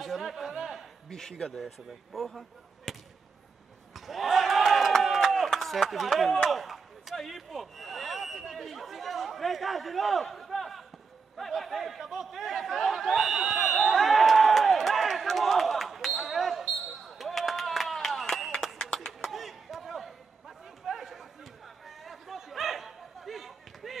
até 11 anos bexiga dessa, velho. Porra. 7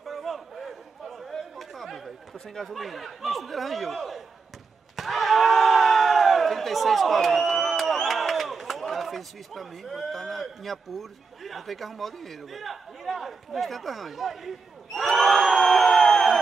pega a bola. Tá, meu velho. Tô sem gasolina. Isso tudo arranjou. 36, 40. O cara fez serviço pra mim, vou estar na, em apuros. Vou ter que arrumar o dinheiro, velho. No instante arranja.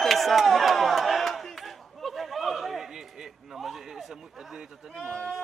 37, 24. E- e- Não, mas esse é, muito, é direito até demais.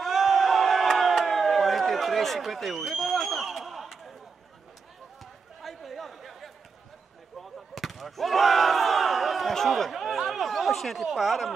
43, 58. É chuva? Oxente, para,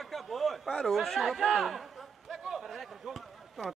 acabou. Parou, chuva parou.